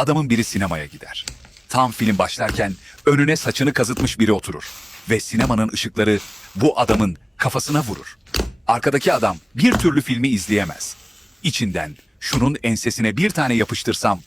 adamın biri sinemaya gider. Tam film başlarken önüne saçını kazıtmış biri oturur. Ve sinemanın ışıkları bu adamın kafasına vurur. Arkadaki adam bir türlü filmi izleyemez. İçinden şunun ensesine bir tane yapıştırsam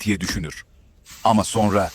diye düşünür. Ama sonra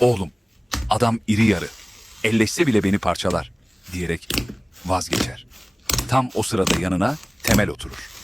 oğlum adam iri yarı elleşse bile beni parçalar diyerek vazgeçer. Tam o sırada yanına Temel oturur.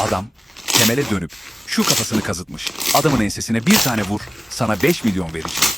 Adam Temel'e dönüp şu kafasını kazıtmış. Adamın ensesine bir tane vur sana 5 milyon vereceğim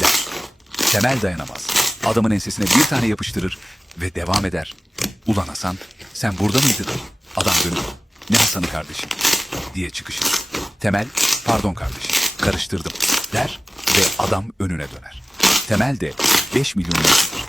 der. Temel dayanamaz. Adamın ensesine bir tane yapıştırır ve devam eder. Ulan Hasan sen burada mıydın? Adam dönüp ne Hasan'ı kardeşim diye çıkışır. Temel pardon kardeşim karıştırdım der ve adam önüne döner. Temel de 5 milyon yapıştırır.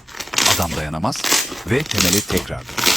Adam dayanamaz ve Temel'e tekrar döner.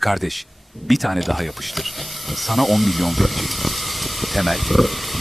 Kardeş, bir tane daha yapıştır. Sana 10 milyon verecek. Temel,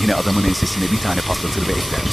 yine adamın ensesine bir tane patlatır ve ekler.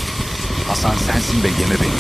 Hasan sensin ve yeme beni.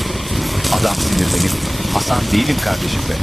Adam sinirlenip, Hasan değilim kardeşim be,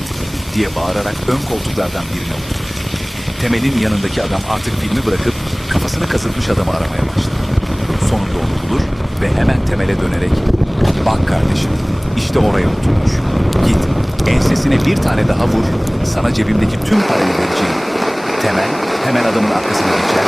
diye bağırarak ön koltuklardan birine oturur. Temel'in yanındaki adam artık filmi bırakıp kafasını kazıtmış adamı aramaya başlar. Sonunda onu bulur ve hemen Temel'e dönerek Bak kardeşim işte oraya oturmuş. Git ensesine bir tane daha vur sana cebimdeki tüm parayı vereceğim. Temel hemen adamın arkasına geçer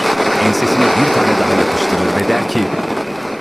ensesine bir tane daha yapıştırır ve der ki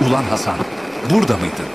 Ulan Hasan burada mıydın?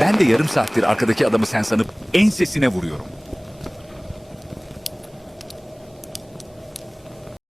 Ben de yarım saattir arkadaki adamı sen sanıp ensesine vuruyorum.